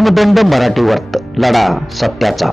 दंड मराठी वर्त लढा सत्याचा.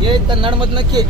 हे कन्नड मधनं के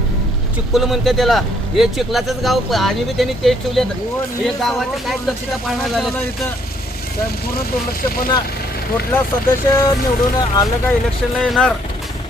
चिक्कुल म्हणते त्याला. हे चिखलाचंच गाव आणि बी त्यांनी तेच ठेवले हे गावाचे काय दक्षता पाळणार झालं. इथं संपूर्ण दुर्लक्षपणा कुठला सदस्य निवडून आलं का इलेक्शनला येणार?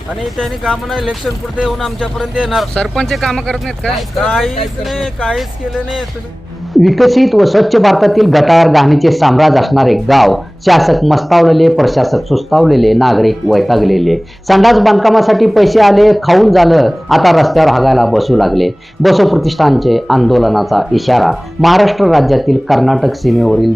आणि त्यांनी कामाला इलेक्शन पुरते येऊन आमच्यापर्यंत येणार? सरपंच काम करत नाहीत काय काहीच नाही काहीच केलं नाही. तुम्ही विकसित व स्वच्छ भारतातील गटार गाण्याचे साम्राज्य असणारे गाव शासक मस्तावलेले प्रशासक सुस्तावलेले नागरिक वैतागलेले. संडास बांधकामासाठी पैसे आले खाऊन झालं आता रस्त्यावर हागायला बसू लागले. बसो प्रतिष्ठानचे आंदोलनाचा इशारा. महाराष्ट्र राज्यातील कर्नाटक सीमेवरील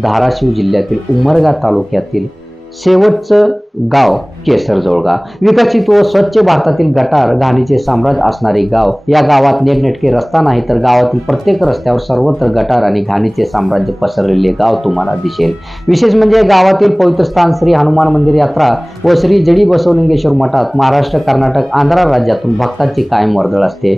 धाराशिव जिल्ह्यातील उमरगा तालुक्यातील शेवटचं गाव केसरजोळगा. विकसित व स्वच्छ भारतातील गटार घाणीचे साम्राज्य असणारे गाव. या गावात नेटनेटके रस्ता नाही तर गावातील प्रत्येक रस्त्यावर सर्वत्र गटार आणि घाणीचे साम्राज्य पसरलेले गाव तुम्हाला दिसेल. विशेष म्हणजे गावातील पवित्र स्थान श्री हनुमान मंदिर यात्रा व श्री जडी बसवलिंगेश्वर मठात महाराष्ट्र कर्नाटक आंध्र राज्यातून भक्तांची कायम वर्दळ असते.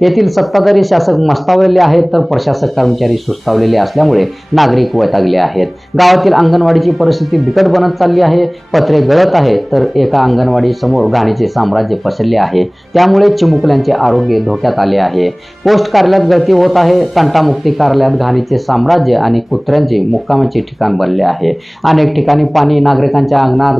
येथील सत्ताधारी शासक मस्तावलेले आहेत तर प्रशासक कर्मचारी सुस्तावलेले असल्यामुळे नागरिक वैतागले आहेत. गावातील अंगणवाडीची परिस्थिती बिकट बनत चालली आहे. पत्रे गळत आहे तर एका अंगणवाडी समोर घाणीचे साम्राज्य पसरले आहे. त्यामुळे चिमुकल्यांचे आरोग्य धोक्यात आले आहे. पोस्ट कार्यालयात गळती होत आहे तंटामुक्ती कार्यालयात घाणीचे साम्राज्य आणि कुत्र्यांचे मुक्कामाचे ठिकाण बनले आहे. अनेक ठिकाणी पाणी नागरिकांच्या अंगणात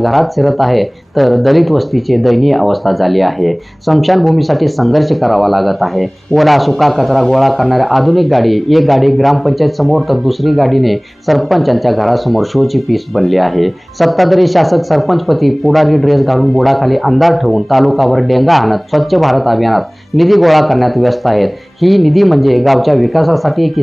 घरात शिरत आहे. तर दलित वस्तीचे दयनीय अवस्था झाली आहे. स्मशानभूमीसाठी संघर्ष करावा लागत आहे. ओला सुका कचरा गोळा करणाऱ्या आधुनिक गाडी एक गाडी ग्रामपंचायत समोर तर दुसरी गाडीने सरपंचांच्या घरासमोर शोची पीस बनली आहे. सत्ताधारी शासक सरपंचपती पुढारी ड्रेस घालून बुडाखाली अंधार ठेवून तालुकावर डेंगा आणत स्वच्छ भारत अभियानात निधी गोळा करण्यात व्यस्त आहेत. ही निधी म्हणजे गावच्या विकासासाठी की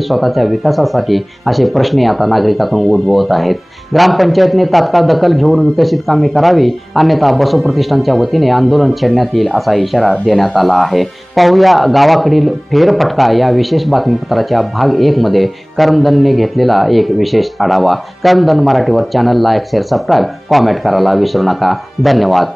स्वतःच्या विकासासाठी? असे प्रश्न आता नागरिकातून उद्भवत आहेत. ग्रामपंचायतने तात्काळ दखल घेऊन विकसित कामे करावी अन्यथा बसो प्रतिष्ठानच्या वतीने आंदोलन छेडण्यात येईल असा इशारा देण्यात आला आहे. पाहूया गावाकडील फेरफटका या विशेष बातमीपत्राच्या भाग एक मध्ये करमदनने घेतलेला एक विशेष आढावा. करमदन मराठीवर channel like share subscribe comment करायला विसरू नका. धन्यवाद.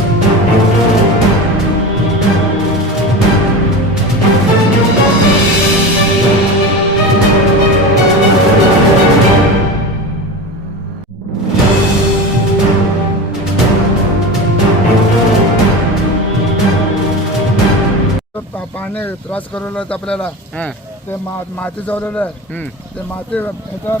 पाणी त्रास करवलं आपल्याला. हा. ते मा माती जवळलेलं आहे. हम्म, ते माती ह्याच्यात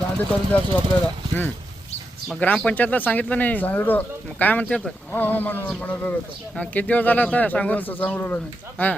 दांडी करून द्यायचं आपल्याला. हम्म. मग ग्रामपंचायतला सांगितलं नाही? सांगितलं. मग काय म्हणतात हो हो म्हणून म्हणलं होतं हा, किती दिवस झाला होता सांगून? असं सांगितलं मी हा.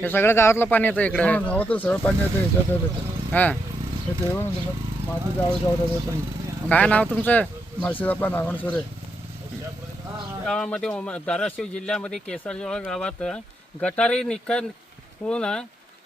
हे सगळं गावातलं पाणी येतं इकडे? हो, गावात सगळं पाणी येतं ह्याच्यात येतं. हा. हे ते येऊन माती जावं जावं काय नाव तुमचं? माळशिरापा नागणसुरे गावामध्ये ओम- धाराशिव जिल्ह्यामध्ये केसरजवळ गावात गटारी निकन होऊन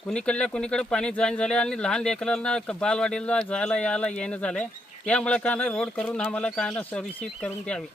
कुणीकडल्या कुणीकडे पाणी जाईन झाले आणि लहान लेकरांना बालवाडीला जायला यायला येणं झाले. त्यामुळे काय ना रोड करून आम्हाला काय ना सुरक्षित करून द्यावे.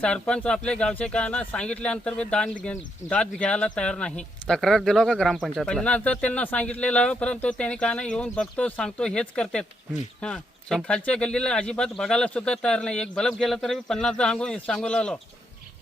सरपंच आपले गावचे काय ना सांगितल्यानंतर घे- दाद घ्यायला तयार नाही. तक्रार दिलो का ग्रामपंचायतला? पहिल्यांदा तर त्यांना सांगितलेलं आहे परंतु त्यांनी काय ना येऊन बघतो सांगतो हेच करतात. हा. खालच्या गल्लीला अजिबात बघायला सुद्धा तयार नाही. एक बल्ब गेला तरी पन्नास सांगू सांगू लागलो.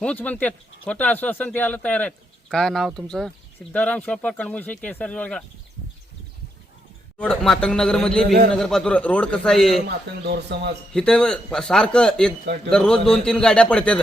हूच म्हणतात. खोटं आश्वासन द्यायला तयार आहेत. काय नाव तुमचं? सिद्धाराम शोपा कणमुशी केसर जोळगा रोड मातंग नगर मधली भीमनगर पातूर रोड कसा आहे? इथं सारखं एक दररोज दोन तीन गाड्या पडतात.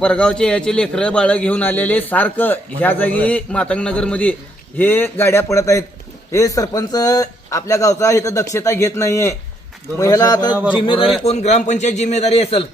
परगावचे याचे लेकरं बाळ घेऊन आलेले सारखं ह्या जागी मातंग नगरमध्ये हे गाड्या पडत आहेत. हे सरपंच आपल्या गावचा इथं दक्षता घेत नाहीये. मग ह्याला आता जिम्मेदारी कोण? ग्रामपंचायत जिम्मेदारी असेल.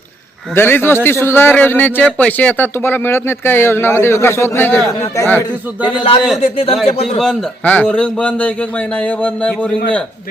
दलित वस्ती सुधार योजनेचे पैसे येतात तुम्हाला मिळत नाहीत काय योजनामध्ये? विकास होत नाही का? त्यांनी लाभ येऊ देत नाहीत आमच्या पत्रात. बंद हा. बोरिंग बंद एक एक महिना हे बंद आहे बोरिंग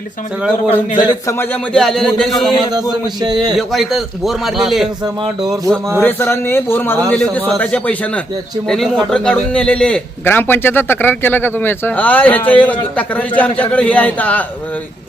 सगळं बोरिंग दलित समाजामध्ये आलेले समाजाचा आहे. इथं बोर मारलेले मातंग समाज ढोर भु- समाज. भुरे सरांनी बोर मारून दिले होते. स्वतःच्या पैशानं. त्याची त्यांनी मोटर काढून काढून नेलेले. ग्रामपंचायतला तक्रार केलं का तुम्ही याचं? हा ह्याच्या हे तक्रारीचे आमच्याकडे हे आहेत आ,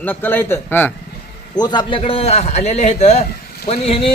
नक्कल आहेत. हा. पोच आपल्याकडे आलेले आहेत पण ह्यांनी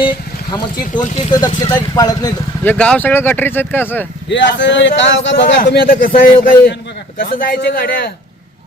आमची कोणतीच दक्षता पाळत नाहीत. हे गाव सगळं गटरीच आहेत का असं? हे असं हे काय हो का? बघा तुम्ही आता कसं आहे हो काय कसं जायचे गाड्या?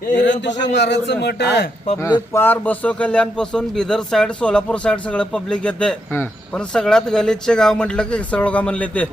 महाराजचं मठ आहे. पब्लिक पार बसो कल्याणपासून बिदर साइड सोलापूर साइड सगळं पब्लिक येते. हा. पण सगळ्यात गलितचे गाव म्हटलं की सळोगा म्हणले ते.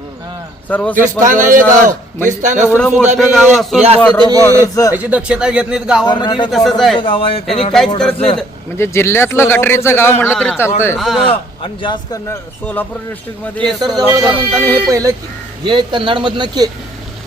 सर्व ते स्थान आहे गाव. ते स्थान असून एवढं सुद्धा मोठं मी- गाव असून हे असं border त्यांनी borderचं. याची दक्षता घेत नाहीत. गावामध्ये कर्नाटक तसंच borderचं गाव आहे, आहे त्यांनी कर्नाटक काहीच करत borderचं. नाहीत. म्हणजे जिल्ह्यातलं गटरीचं गाव म्हटलं तरी चालतंय. गाव. आणि जास्त कन्नड सोलापूर डिस्ट्रिक्टमध्ये केसर जवळ सोलापूर- म्हणताना हे पहिलं कि- हे कन्नड मधनं के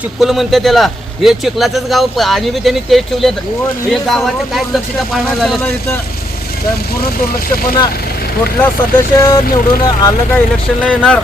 चिक्कुल म्हणते त्याला. हे चिखलाचंच गाव प- आणि बी त्यांनी तेच ठेवलेत. हे गावाचं काय दक्षता पाळणार झालं झालं? इथं. संपूर्ण दुर्लक्षपणा कुठला सदस्य निवडून आलं का इलेक्शनला येणार?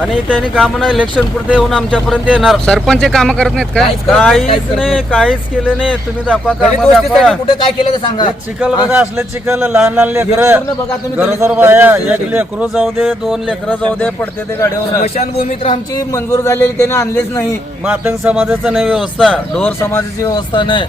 आणि त्यांनी काम नाही इलेक्शन पुरते येऊन आमच्यापर्यंत येणार. सरपंच काम करत नाहीत काय काहीच नाही, काहीच केलं नाही. तुम्ही दाखवा दलित काम वस्तीसाठी दाखवा. कुठे काय केलं ते सांगा. हे चिखल बघा असलं चिखल लहान लहान पूर्ण लेकरं. बघा तुम्ही गरोदर दलित- बाया एक लेकरू जाऊ दे दोन लेकरं जाऊ दे पडते ते गाडीवर. स्मशानभूमी तर आमची मंजूर झालेली त्याने आणलीच नाही. मातंग समाजाचं नाही व्यवस्था ढोर समाजाची व्यवस्था नाही.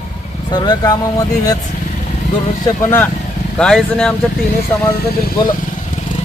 सर्व कामामध्ये हेच दुर्लक्षपणा. काहीच नाही आमच्या तिन्ही समाजाचं बिलकुल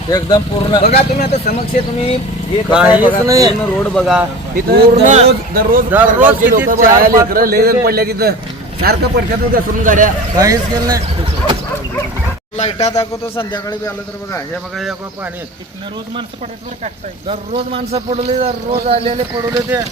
एकदम पूर्ण. बघा तुम्ही आता समक्ष तुम्ही हे कसं आहे काहीच बघा, नाही. पूर्ण रोड बघा. तिथं पूर्ण. दररोज दररोज दररोज दररोजचे किती लोक चार, पाच लेकरं लय जण पडल्या तिथं सारखं पडतात घसरून गाड्या. काहीच केलं नाही. लाईटा दाखवतो संध्याकाळी बी आलं तर बघा. हे बघा हे बघा पाणी. रोज माणसं पडत बरं काय दररोज माणसं पडले दररोज आलेले पडले ते.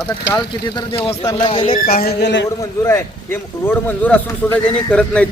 आता काल किती तर देवस्थानला गेले काही गेले रोड मंजूर आहे. हे रोड मंजूर असून सुद्धा त्यांनी करत नाहीत.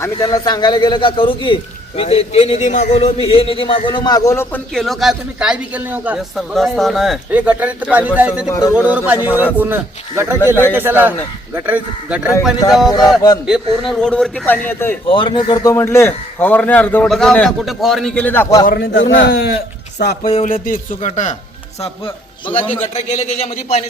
आम्ही त्यांना सांगायला गेलो का करू की? मी ते- ते निधी मागवलो मी हे निधी मागवलो मागवलो पण केलो काय? तुम्ही काय बी केलं नाही हो का? हे श्रद्धास्थान आहे. हे गटारीत पाणी जायचं ते रोडवर पाणी पूर्ण. गटर कुठलं केलंय काहीच कशाला? काम नाही. गटारीत गटारीत पाणी जावं पुरा का? बंद. हे पूर्ण रोडवरती पाणी येतंय. फवारणी करतो म्हटले फवारणी अर्धवट बघा केले बघा, कुठे फवारणी केली दाखवा. फवारणी पूर्ण. दाखवा साप येवले ती चुकाटा साप बघा ते गटर केले त्याच्यामध्ये पाणी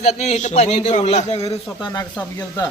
जात नाही इथं पाणी येते रोडला घरी स्वतः नाग साप गेलता.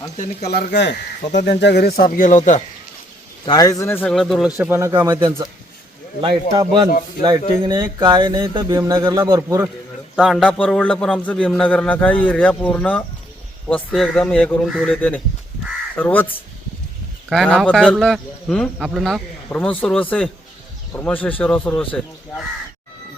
आणि त्यांनी कलर काय स्वतः त्यांच्या घरी साप गेला होता. काहीच नाही सगळं दुर्लक्षपणा काम आहे त्यांचं. लाईटा बंद. लाईटिंग नाही काय नाही तर भीमनगरला भरपूर तांडा परवडलं पण आमचं भीमनगरला काय एरिया पूर्ण वस्ती एकदम हे करून ठेवले त्याने. सर्वच. काय नाव काय हं? आपलं नाव? प्रमोद सुरवसे. प्रमोद शेषराव सुरवसे.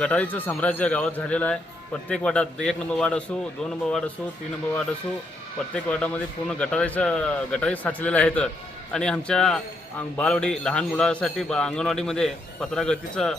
गटारीचं साम्राज्य गावात झालेलं आहे. प्रत्येक वार्डात एक नंबर वार्ड असो दोन नंबर वार्ड असो तीन नंबर वार्ड असो प्रत्येक वार्डामध्ये पूर्ण गटारीचं गटारी साचलेलं आहेत आणि आमच्या बालवाडी लहान मुलासाठी बा अंगणवाडीमध्ये पत्रागतीचं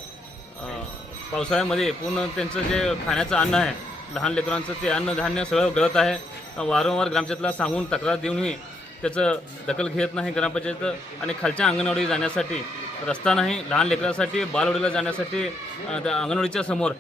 पावसाळ्यामध्ये पूर्ण त्यांचं जे खाण्याचं अन्न आहे लहान लेकरांचं ते अन्नधान्य सगळं गळत आहे. वारंवार ग्रामपंचायतला सांगून तक्रार देऊनही त्याचं दखल घेत नाही ग्रामपंचायत आणि खालच्या अंगणवाडी जाण्यासाठी रस्ता नाही लहान लेकरासाठी बालवाडीला जाण्यासाठी त्या अंगणवाडीच्या समोर.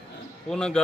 पूर्ण ग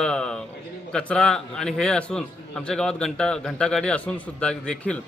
कचरा आणि हे असून आमच्या गावात घंटा घंटागाडी असून सुद्धा देखील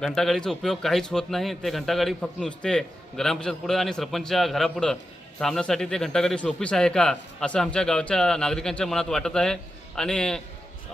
घंटागाडीचा उपयोग काहीच होत नाही. ते घंटागाडी फक्त नुसते ग्रामपंचायत पुढं आणि सरपंचच्या घरापुढं थांबण्यासाठी ते घंटागाडी शोपीस आहे का असं आमच्या गावच्या नागरिकांच्या मनात वाटत आहे. आणि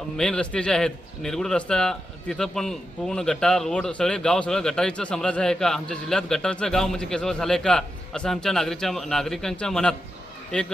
मेन रस्ते जे आहेत निरगुड रस्ता तिथं पण पूर्ण गटार रोड सगळे गाव सगळं गटारीचं साम्राज्य आहे का? आमच्या जिल्ह्यात गटारचं गाव म्हणजे केसवर झालं आहे का? असं आमच्या नागरिकच्या नागरिकांच्या मनात एक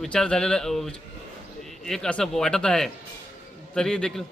विचार झालेला एक असं वाटत आहे तरी देखील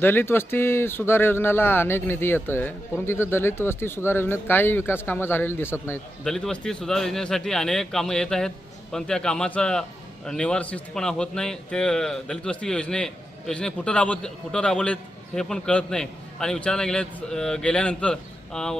दलित वस्ती सुधार योजनेला अनेक निधी येतोय परंतु तिथं दलित वस्ती सुधार योजनेत काही विकास कामं झालेली दिसत नाहीत. दलित वस्ती सुधार योजनेसाठी अनेक कामं येत आहेत पण त्या कामाचा निवार शिस्तपणा होत नाही. ते दलित वस्ती योजने योजने कुठं राबवत कुठं राबवलेत हे पण कळत नाही. आणि विचारायला गेल्या गेल्यानंतर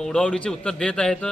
उडावडीचे उत्तर देत आहेत.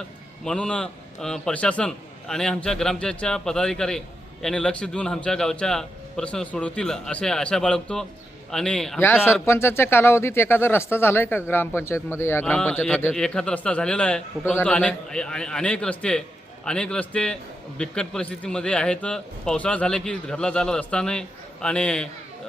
म्हणून प्रशासन आणि आमच्या ग्रामपंचायतच्या पदाधिकारी यांनी लक्ष देऊन आमच्या गावच्या प्रश्न सोडवतील असे आशा बाळगतो. आणि या आमच्या- सरपंचाच्या कालावधीत एखादा रस्ता झालाय का ग्रामपंचायत मध्ये या ग्रामपंचायत हा, एक- हद्दीत एखादा रस्ता झालेला आहे. कुठं परंतु झालेला अनेक अने- अनेक रस्ते अनेक रस्ते बिकट परिस्थितीमध्ये आहेत. पावसाळा झाला की घरला जायला रस्ता नाही आणि अ,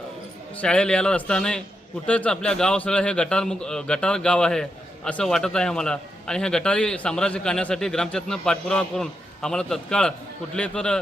शाळेला यायला रस्ता नाही. कुठंच आपल्या गाव सगळं हे गटार मुक अ, गटार गाव आहे असं वाटत आहे आम्हाला. आणि हे गटारी साम्राज्य करण्यासाठी ग्रामपंचायतनं पाठपुरावा करून आम्हाला तत्काळ कुठले तर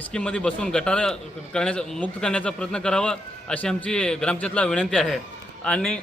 स्कीममध्ये बसून गटार करण्याचा मुक्त करण्याचा प्रयत्न करावा अशी आमची ग्रामपंचायतला विनंती आहे. आणि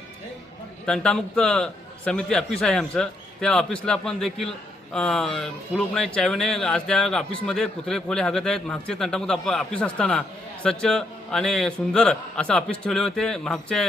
तंटामुक्त समिती ऑफिस आहे आमचं. त्या ऑफिसला पण देखील अं, कुलूप नाही चावीने नाही आज त्या ऑफिसमध्ये कुत्रे खोले हागत आहेत. मागचे तंटामुक्त आप ऑफिस असताना स्वच्छ आणि सुंदर असं ऑफिस ठेवले होते. मागचे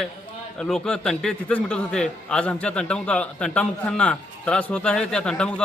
लोक तंटे तिथंच मिटत होते. आज आमच्या तंटामुक्त तंटामुक्तांना त्रास होत आहे. त्या तंटामुक्त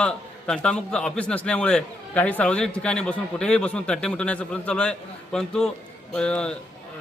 तंटामुक्त ऑफिस नसल्यामुळे काही सार्वजनिक ठिकाणी बसून कुठेही बसून तंटे मिटवण्याचा प्रयत्न चालू आहे. परंतु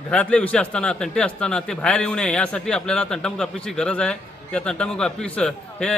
घरातले विषय असताना तंटे असताना ते बाहेर येऊ नये यासाठी आपल्याला तंटामुक्त ऑफिसची गरज आहे. त्या तंटामुक्त ऑफिस हे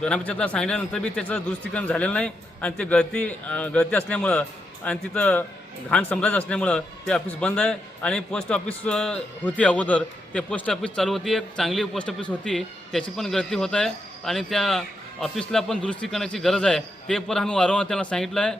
ग्रामपंचायतला सांगितल्यानंतर बी त्याचं दुरुस्तीकरण झालेलं नाही आणि ते गळती गळती असल्यामुळं आणि तिथं घाण सम्राज असल्यामुळं ते ऑफिस बंद आहे. आणि पोस्ट ऑफिस होती अगोदर. ते पोस्ट ऑफिस चालू होती. एक चांगली पोस्ट ऑफिस होती. त्याची पण गळती होत आहे. आणि त्या ऑफिसला पण दुरुस्ती करण्याची गरज आहे. ते पण आम्ही वारंवार त्यांना सांगितलं आहे.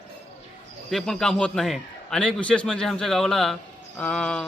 ते पण काम होत नाही. अनेक विशेष म्हणजे आमच्या गावाला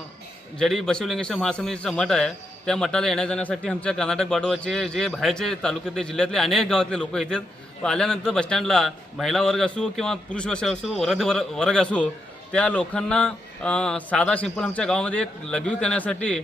जडी बसवलिंगेश्वर महासमितीचा मठ आहे. त्या मठाला येण्या जाण्यासाठी आमच्या कर्नाटक बाडोवाचे जे बाहेरचे तालुक्यातले जिल्ह्यातले अनेक गावातले लोक येतात. आल्यानंतर बसस्टँडला महिला वर्ग असो किंवा पुरुष वर्ग असो वरद वर वर्ग असो त्या लोकांना साधा सिंपल आमच्या गावामध्ये एक लघवी करण्यासाठी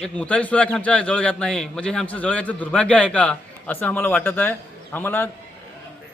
एक मुतारी सुद्धा आमच्या जवळ घेत नाही. म्हणजे हे आमचं जवळ घ्यायचं दुर्भाग्य आहे का? असं आम्हाला वाटत आहे. आम्हाला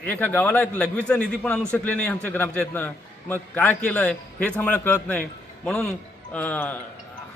एका गावाला एक लघवीचा निधी पण आणू शकले नाही आमच्या ग्रामपंचायतनं मग काय केलं आहे हेच आम्हाला कळत नाही. म्हणून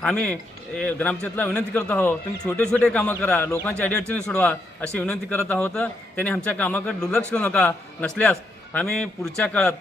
आम्ही ए, ग्रामपंचायतला विनंती करत आहोत तुम्ही छोटे छोटे कामं करा लोकांची अडीअडचणी सोडवा अशी विनंती करत आहोत. त्यांनी आमच्या कामाकडे दुर्लक्ष करू नका. नसल्यास आम्ही पुढच्या काळात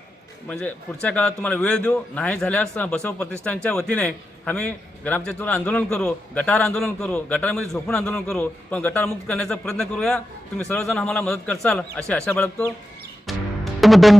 म्हणजे पुढच्या काळात तुम्हाला वेळ देऊ. नाही झाल्यास बसव प्रतिष्ठानच्या वतीने आम्ही ग्रामपंचायतीवर आंदोलन करू गटार आंदोलन करू गटारमध्ये झोपून आंदोलन करू पण गटारमुक्त करण्याचा प्रयत्न करूया. तुम्ही सर्वजण आम्हाला मदत करसाल अशी आशा बाळगतो.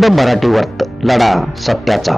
मराठी वर्त लढा सत्याचा.